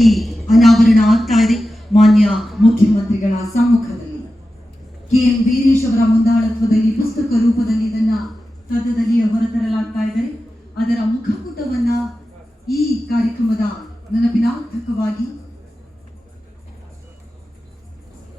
ಈ ಅನಾವರಣ ಆಗ್ತಾ ಇದೆ ಮಾನ್ಯ ಮುಖ್ಯಮಂತ್ರಿಗಳ ಸಮ್ಮುಖದಲ್ಲಿ. ಕೆ. ಎಂ ವೀರೇಶ್ ಅವರ ಮುಂದಾಳತ್ವದಲ್ಲಿ ಪುಸ್ತಕ ರೂಪದಲ್ಲಿ ಇದನ್ನ ಸದ್ಯದಲ್ಲಿಯೇ ಹೊರತರಲಾಗ್ತಾ ಇದೆ. ಅದರ ಮುಖಪುಟವನ್ನ ಈ ಕಾರ್ಯಕ್ರಮದ ನೆನಪಿನಾರ್ಥಕವಾಗಿ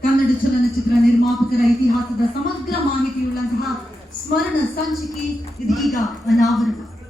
ಕನ್ನಡ ಚಲನಚಿತ್ರ ನಿರ್ಮಾಪಕರ ಇತಿಹಾಸದ ಸಮಗ್ರ ಮಾಹಿತಿಯುಳ್ಳಂತಹ ಸ್ಮರಣ ಸಂಚಿಕೆ ಇದೀಗ ಅನಾವರಣ.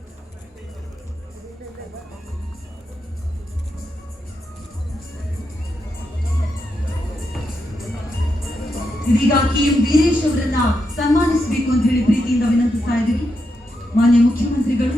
ಇದೀಗ ಕೆ ಎಂ ವೀರೇಶ್ ಅವರನ್ನ ಸನ್ಮಾನಿಸಬೇಕು ಅಂತ ಹೇಳಿ ಪ್ರೀತಿಯಿಂದ ವಿನಂತಿಸ್ತಾ ಇದ್ದೀವಿ. ಮಾನ್ಯ ಮುಖ್ಯಮಂತ್ರಿಗಳು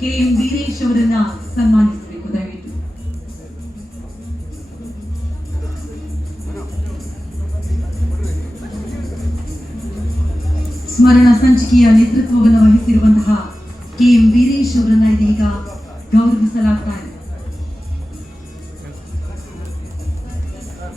ಕೆ ಎಂ ವೀರೇಶ್ ಅವರನ್ನ ಸನ್ಮಾನಿಸಬೇಕು, ದಯವಿಟ್ಟು. ಸ್ಮರಣ ಸಂಚಿಕೆಯ ನೇತೃತ್ವವನ್ನು ವಹಿಸಿರುವಂತಹ ಕೆ ಎಂ ವೀರೇಶ್ ಅವರನ್ನ ಇದೀಗ ಗೌರವಿಸಲಾಗ್ತಾ ಇದೆ.